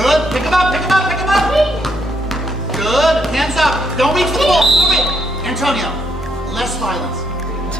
Good. Pick him up, pick him up, pick him up. Good. Hands up. Don't reach for the ball. Move it. Antonio, less violence.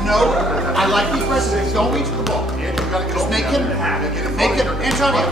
No, I like these residents. Don't reach for the ball. Just make him, make him, Antonio,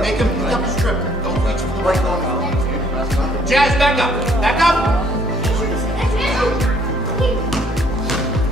make him pick up his trip. Don't reach for the ball. Jazz, back up. Back up.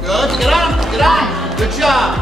Good. Get on. Get on. Good job.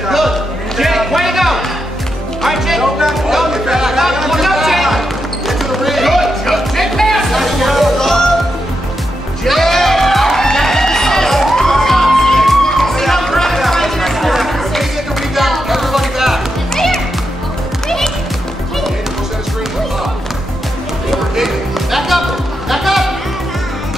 Good. Jake, way to go. Alright, Go back. Go. Get the ring. Good. us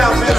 Gabriel, meu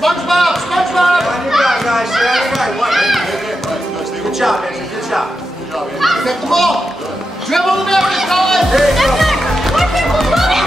SpongeBob! SpongeBob! Yeah, on your guy, guys. On your guy. What? Good job, Andrew. Good job. Good job, Andrew. Get the ball. Dribble the guys. There you go.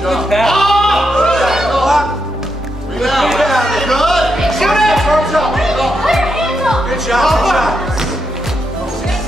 Good pass. Oh! Good job. Good. Good. Good.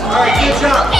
All right, good shot.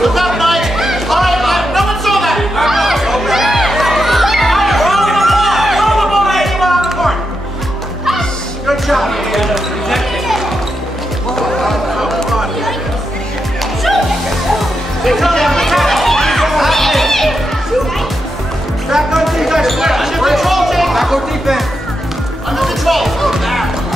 What's up?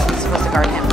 that was supposed to guard him.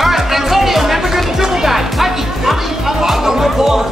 All right, Antonio, remember you're the dribble guy. Mikey, how many? I'm going to ball.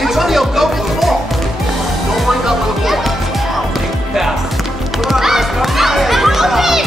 Antonio, go get the ball. Don't bring up the ball. Pass. Come on, guys. Come on.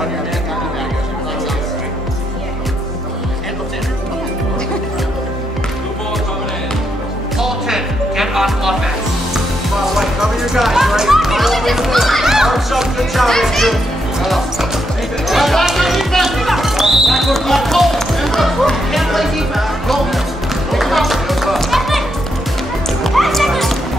on your name.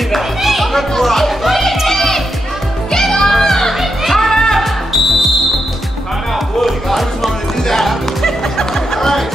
Good to do that. All right.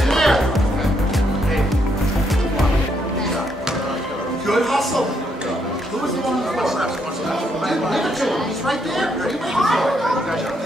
Good hustle. Who was the one who was left? Give it to him. He's right there. Are you waiting for?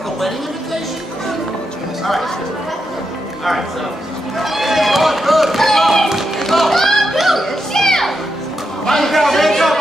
A wedding invitation? All right. All right, so. Go, go, go. Chill. Michael, up.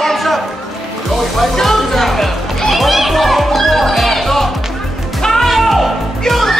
Beautiful!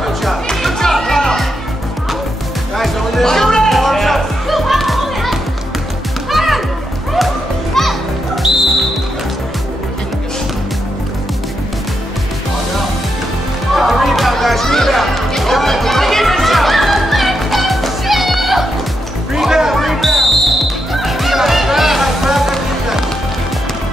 Good job. Good job, Kyle. Guys, only this.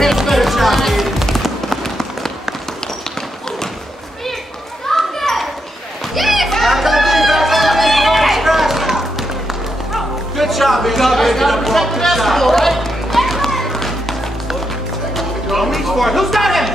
Here's a. Good. Good job, he's got him?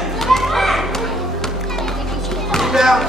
Down.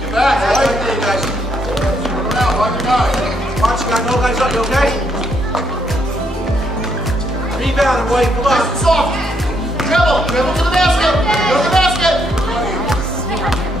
Get back. Watch guys. Watch guys. No guys up. You okay? Keep out and wait. Come on. Nice soft. Dribble. Dribble to the basket. Go to the basket.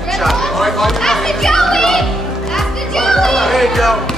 Good shot. All right, all right. That's the Joey. That's the Joey. There you go.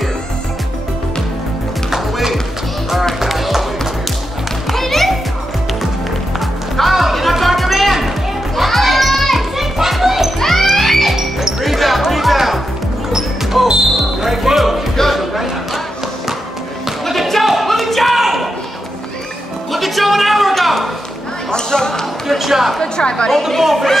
Vamos ver.